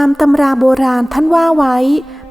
ามตำราโบราณท่านว่าไว้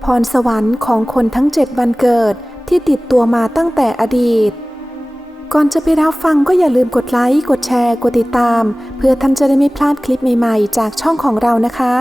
พรสวรรค์ของคนทั้งเจ็ดวันเกิดที่ติดตัวมาตั้งแต่อดีต ก่อนจะไปรับฟังก็อย่าลืมกดไลค์ กดแชร์ กดติดตาม เพื่อท่านจะได้ไม่พลาดคลิปใหม่ๆ จากช่องของเรานะคะ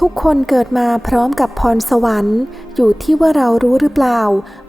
ทุกคนเกิดมาพร้อมกับพรสวรรค์ อยู่ที่ว่าเรารู้หรือเปล่า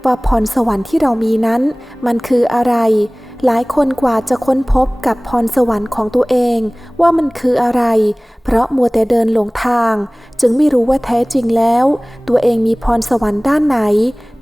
ว่าพรสวรรค์ที่เรามีนั้น มันคืออะไร หลายคนกว่าจะค้นพบกับพรสวรรค์ของตัวเอง ว่ามันคืออะไร เพราะมัวแต่เดินหลงทาง จึงไม่รู้ว่าแท้จริงแล้ว ตัวเองมีพรสวรรค์ด้านไหน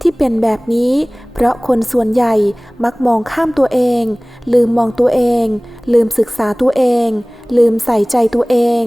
ที่เป็นแบบนี้ เพราะคนส่วนใหญ่มักมองข้ามตัวเอง ลืมมองตัวเอง ลืมศึกษาตัวเอง ลืมใส่ใจตัวเอง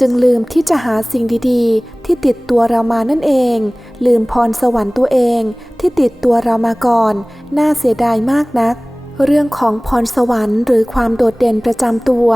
จึงลืมที่จะหาสิ่งดีๆ ที่ติดตัวเรามานั่นเอง ลืมพรสวรรค์ตัวเอง ที่ติดตัวเรามาก่อน น่าเสียดายมากนัก เรื่องของพรสวรรค์หรือความโดดเด่นประจำตัว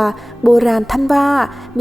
โบราณท่านว่า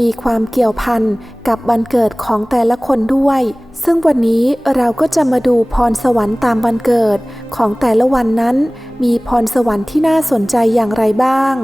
มีความเกี่ยวพันกับวันเกิดของแต่ละคนด้วย ซึ่งวันนี้เราก็จะมาดูพรสวรรค์ตามวันเกิดของแต่ละวันนั้น มีพรสวรรค์ที่น่าสนใจอย่างไรบ้าง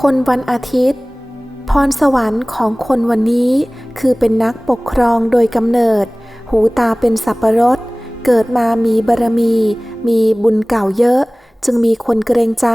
คนวันอาทิตย์ พรสวรรค์ของคนวันนี้ คือเป็นนักปกครองโดยกำเนิด หูตาเป็นสับปะรด เกิดมามีบารมี มีบุญเก่าเยอะ จึงมีคนเกรงใจ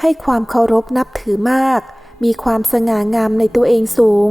ให้ความเคารพนับถือมาก มีความสง่างามในตัวเองสูง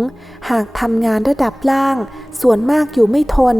หากทำงานระดับล่าง ส่วนมากอยู่ไม่ทน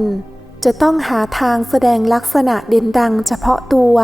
จะต้องหาทางแสดงลักษณะเด่นดังเฉพาะตัว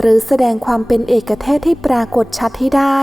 หรือแสดงความเป็นเอกเทศที่ปรากฏชัดให้ได้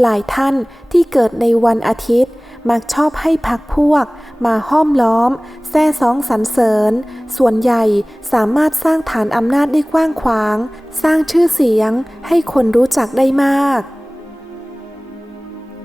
หลายท่านที่เกิดในวันอาทิตย์ มักชอบให้พักพวก มาห้อมล้อมแซ่ซ้องสรรเสริญ ส่วนใหญ่สามารถสร้างฐานอำนาจได้กว้างขวาง สร้างชื่อเสียงให้คนรู้จักได้มาก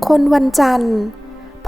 คนวันจันทร์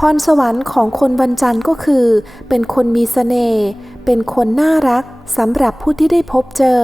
พรสวรรค์ของคนวันจันทร์ก็คือ เป็นคนมีเสน่ห์เป็นคนน่ารักสำหรับผู้ที่ได้พบเจอ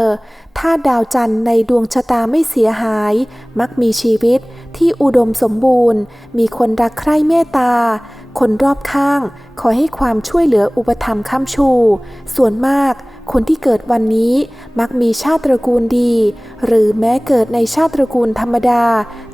ถ้าดาวจันทร์ในดวงชะตาไม่เสียหาย มักมีชีวิตที่อุดมสมบูรณ์ มีคนรักใคร่เมตตา คนรอบข้าง ขอให้ความช่วยเหลืออุปถัมภ์ค้ำชู ส่วนมากคนที่เกิดวันนี้มักมีชาติตระกูลดี หรือแม้เกิดในชาติตระกูลธรรมดา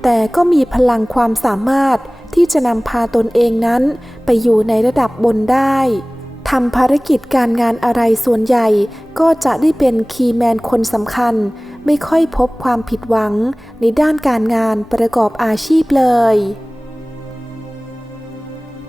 แต่ก็มีพลังความสามารถ ที่จะนำพาตนเองนั้น ไปอยู่ในระดับบนได้ทำภารกิจการงานอะไรส่วนใหญ่ก็จะได้เป็นคีย์แมนคนสำคัญ ไม่ค่อยพบความผิดหวังในด้านการงานประกอบอาชีพเลย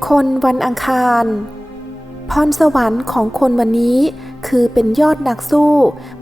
คนวันอังคารพรสวรรค์ของคนวันนี้คือเป็นยอดนักสู้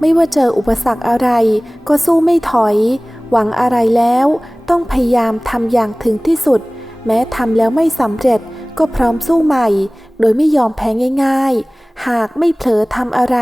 ไม่ว่าเจออุปสรรคอะไร ก็สู้ไม่ถอย หวังอะไรแล้ว ต้องพยายามทำอย่างถึงที่สุด แม้ทำแล้วไม่สำเร็จก็พร้อมสู้ใหม่ โดยไม่ยอมแพ้ง่าย ๆ หากไม่เผลอทำอะไร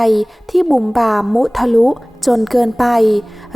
ที่บุ่มบามมุทะลุจนเกินไป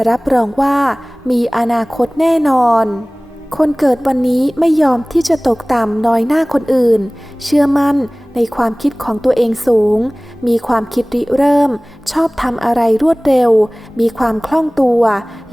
รับรองว่ามีอนาคตแน่นอน คนเกิดวันนี้ไม่ยอมที่จะตกต่ำน้อยหน้าคนอื่น เชื่อมั่นในความคิดของตัวเองสูง มีความคิดริเริ่ม ชอบทำอะไรรวดเร็ว มีความคล่องตัว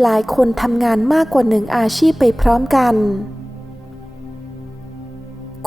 หลายคนทำงานมากกว่าหนึ่งอาชีพไปพร้อมกัน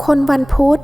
คนวันพุธ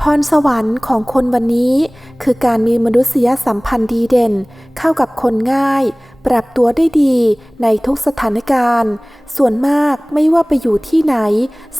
พรสวรรค์ของคนวันนี้ คือการมีมนุษยสัมพันธ์ดีเด่น เข้ากับคนง่าย ปรับตัวได้ดีในทุกสถานการณ์ ส่วนมากไม่ว่าไปอยู่ที่ไหน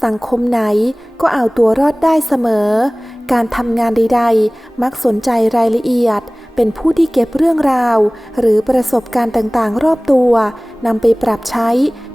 สังคมไหนก็เอาตัวรอดได้เสมอ การทำงานใด ๆ มักสนใจรายละเอียด เป็นผู้ที่เก็บเรื่องราว หรือประสบการณ์ต่างๆ รอบตัวนำไปปรับใช้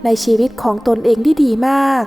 ในชีวิตของตนเองได้ดีมาก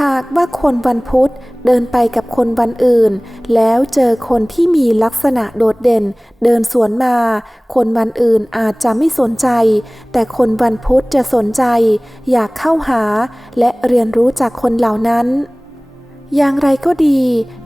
หากว่าคนวันพุธเดินไปกับคนวันอื่น แล้วเจอคนที่มีลักษณะโดดเด่น เดินสวนมา คนวันอื่นอาจจะไม่สนใจ แต่คนวันพุธจะสนใจ อยากเข้าหา และเรียนรู้จากคนเหล่านั้น อย่างไรก็ดี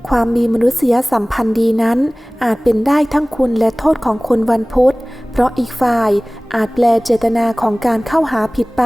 ความมีมนุษยสัมพันธ์ดีนั้น อาจเป็นได้ทั้งคุณและโทษของคนวันพุธ เพราะอีกฝ่ายอาจแปลเจตนาของการเข้าหาผิดไป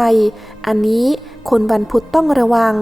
อันนี้คนวันพุธต้องระวัง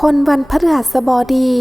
คนวันพฤหัสบดี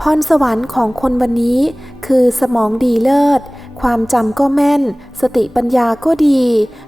พรสวรรค์ของคนวันนี้คือสมองดีเลิศ ความจำก็แม่น สติปัญญาก็ดี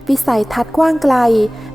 วิสัยทัศน์กว้างไกล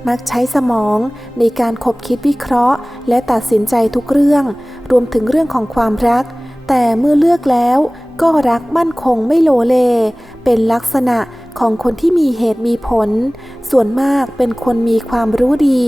มักใช้สมองในการคบคิดวิเคราะห์ และตัดสินใจทุกเรื่อง รวมถึงเรื่องของความรัก แต่เมื่อเลือกแล้วก็รักมั่นคงไม่โลเล เป็นลักษณะของคนที่มีเหตุมีผล ส่วนมากเป็นคนมีความรู้ดี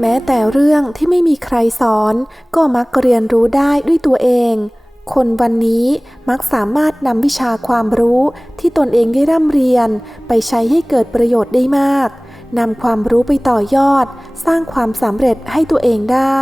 แม้แต่เรื่องที่ไม่มีใครสอน ก็มักเรียนรู้ได้ด้วยตัวเอง คนวันนี้มักสามารถนำวิชาความรู้ที่ตนเองได้ร่ำเรียน ไปใช้ให้เกิดประโยชน์ได้มากนำความรู้ไปต่อยอด สร้างความสำเร็จให้ตัวเองได้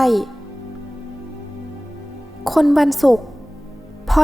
คนวันศุกร์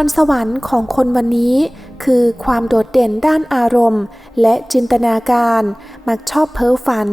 รสวรรค์ของคนวันนี้คือความโดดเด่นด้านอารมณ์ และจินตนาการ มักชอบเพ้อฝัน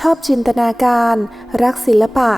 ชอบจินตนาการ รักศิลปะ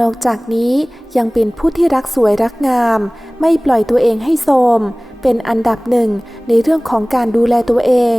นอกจากนี้ยังเป็นผู้ที่รักสวยรักงาม ไม่ปล่อยตัวเองให้โทรมเป็นอันดับหนึ่งในเรื่องของการดูแลตัวเอง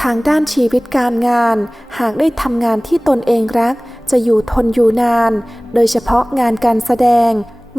ทางด้านชีวิตการงาน หากได้ทำงานที่ตนเองรัก จะอยู่ทนอยู่นาน โดยเฉพาะงานการแสดง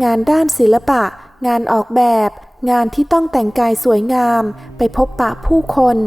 งานด้านศิลปะ งานออกแบบ งานที่ต้องแต่งกายสวยงามไปพบปะผู้คน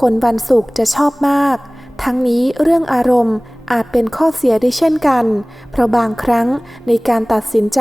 คนวันศุกร์จะชอบมาก ทั้งนี้เรื่องอารมณ์อาจเป็นข้อเสียได้เช่นกัน เพราะบางครั้งในการตัดสินใจ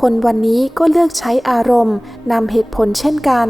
คนวันนี้ก็เลือกใช้อารมณ์นำเหตุผลเช่นกัน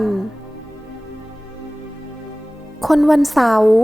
คนวันเสาร์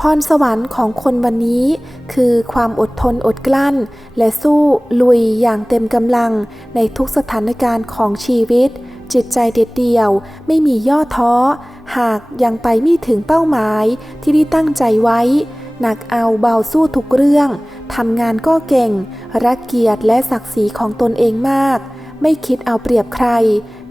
พรสวรรค์ของคนวันนี้คือความอดทนอดกลั้น และสู้ลุยอย่างเต็มกำลังในทุกสถานการณ์ของชีวิต จิตใจเด็ดเดี่ยว ไม่มีย่อท้อ หากยังไปไม่ถึงเป้าหมายที่ได้ตั้งใจไว้ หนักเอาเบาสู้ทุกเรื่อง ทำงานก็เก่ง รักเกียรติและศักดิ์ศรีของตนเองมาก ไม่คิดเอาเปรียบใคร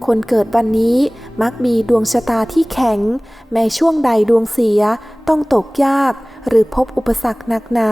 คนเกิดวันนี้มักมีดวงชะตาที่แข็ง แม้ช่วงใดดวงเสียต้องตกยาก หรือพบอุปสรรคหนักหนา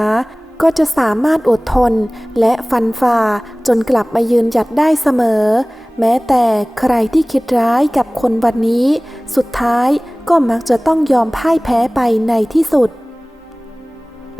ก็จะสามารถอดทนและฟันฝ่าจนกลับมายืนหยัดได้เสมอ แม้แต่ใครที่คิดร้ายกับคนวันนี้ สุดท้ายก็มักจะต้องยอมพ่ายแพ้ไปในที่สุด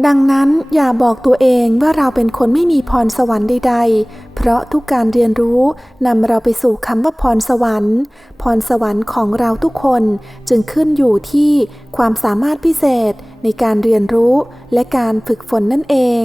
ดังนั้นอย่าบอกตัวเองว่าเราเป็นคนไม่มีพรสวรรค์ใดๆ เพราะทุกการเรียนรู้นำเราไปสู่คำว่าพรสวรรค์ พรสวรรค์ของเราทุกคนจึงขึ้นอยู่ที่ความสามารถพิเศษในการเรียนรู้และการฝึกฝนนั่นเอง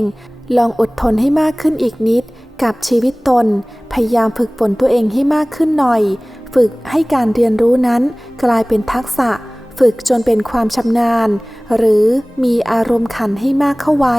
ลองอดทนให้มากขึ้นอีกนิด กับชีวิตตน พยายามฝึกฝนตัวเองให้มากขึ้นหน่อย ฝึกให้การเรียนรู้นั้นกลายเป็นทักษะ ฝึกจนเป็นความชำนาญ หรือมีอารมณ์ขันให้มากเข้าไว้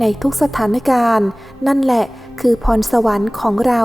ในทุกสถานการณ์ นั่นแหละคือพรสวรรค์ของเรา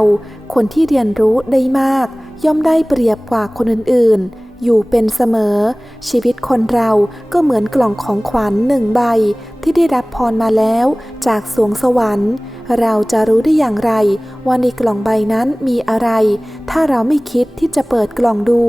คนที่เรียนรู้ได้มาก ย่อมได้เปรียบกว่าคนอื่นๆ อยู่เป็นเสมอ ชีวิตคนเราก็เหมือนกล่องของขวัญหนึ่งใบ ที่ได้รับพรมาแล้วจากสวงสวรรค์ เราจะรู้ได้อย่างไรว่าในกล่องใบนั้นมีอะไร ถ้าเราไม่คิดที่จะเปิดกล่องดู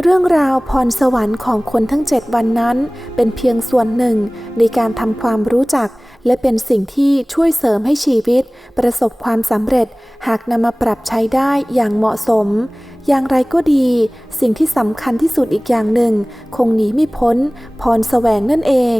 เรื่องราวพรสวรรค์ของคนทั้ง7วันนั้น เป็นเพียงส่วนหนึ่งในการทำความรู้จัก และเป็นสิ่งที่ช่วยเสริมให้ชีวิต ประสบความสำเร็จ หากนำมาปรับใช้ได้อย่างเหมาะสม อย่างไรก็ดี สิ่งที่สำคัญที่สุดอีกอย่างหนึ่ง คงหนีไม่พ้นพรแสวงนั่นเอง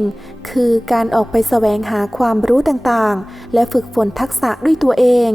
คือการออกไปแสวงหาความรู้ต่างๆ และฝึกฝนทักษะด้วยตัวเอง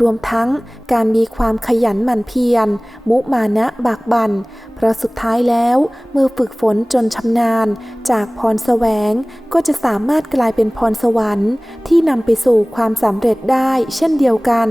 รวมทั้งการมีความขยันหมั่นเพียร มุมานะบากบัน่นเพราะสุดท้ายแล้วเมื่อฝึกฝนจนชำนาญ จากพรแสวงก็จะสามารถกลายเป็นพรสวรรค์ ที่นำไปสู่ความสำเร็จได้เช่นเดียวกัน